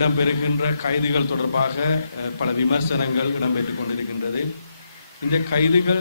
இடம்பெறுகின்ற கைதுகள் தொடர்பாக பல விமர்சனங்கள் இடம்பெற்றுக் கொண்டிருக்கின்றது. இந்த கைதுகள்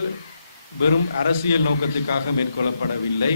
வெறும் அரசியல் நோக்கத்துக்காக மேற்கொள்ளப்படவில்லை.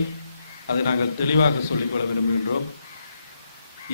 அதை நாங்கள் தெளிவாக சொல்லிக்கொள்ள விரும்புகின்றோம்.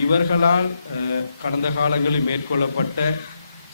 இவர்களால் கடந்த காலங்களில் மேற்கொள்ளப்பட்ட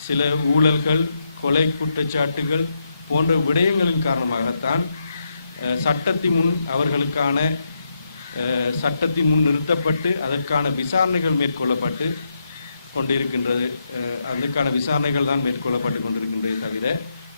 சில ஊழல்கள் கொலை குற்றச்சாட்டுகள் போன்ற விடயங்களின் காரணமாகத்தான் சட்டத்தின் முன் அவர்களுக்கான சட்டத்தின் முன் நிறுத்தப்பட்டு அதற்கான விசாரணைகள் மேற்கொள்ளப்பட்டு கொண்டிருக்கின்றது. அதுக்கான அதற்கான விசாரணைகள் தான் மேற்கொள்ளப்பட்டு கொண்டிருக்கின்றதே தவிர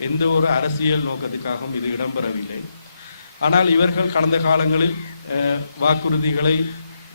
எந்த ஒரு அரசியல் நோக்கத்துக்காகவும் இது இடம்பெறவில்லை. ஆனால் இவர்கள் கடந்த காலங்களில் வாக்குறுதிகளை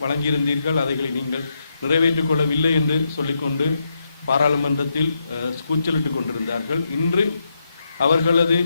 வழங்கியிருந்தீர்கள். அதைகளை நீங்கள் நிறைவேற்றிக் கொள்ளவில்லை என்று சொல்லிக்கொண்டு பாராளுமன்றத்தில் கூச்சலிட்டுக் கொண்டிருந்தார்கள். இன்று அவர்களது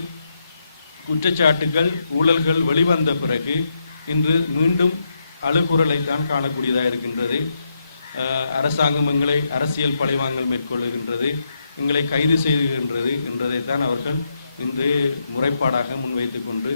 குற்றச்சாட்டுகள் ஊழல்கள் வெளிவந்த பிறகு இன்று மீண்டும் அழுகுரலை தான் காணக்கூடியதாக இருக்கின்றது. அரசாங்கம் எங்களை அரசியல் பழிவாங்கல் மேற்கொள்ளுகின்றது எங்களை கைது செய்கின்றது என்றதைத்தான் அவர்கள் இன்று முறைப்பாடாக முன்வைத்துக் கொண்டு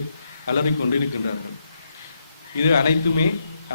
அலறிக் கொண்டிருக்கின்றார்கள். இது அனைத்துமே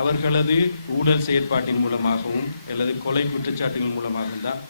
அவர்களது ஊழல் செயற்பாட்டின் மூலமாகவும் அல்லது கொலை குற்றச்சாட்டுகள் மூலமாகவும் தான்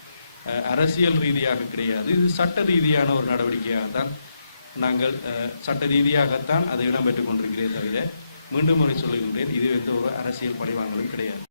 அரசியல் ரீதியாக கிடையாது. இது சட்ட ரீதியான ஒரு நடவடிக்கையாக தான் நாங்கள் சட்ட ரீதியாகத்தான் அதை இடம்பெற்றுக் கொண்டிருக்கிறதே தவிர மீண்டும் முறை சொல்லுகின்றேன். இது எந்த ஒரு அரசியல் பழிவாங்கலும் கிடையாது.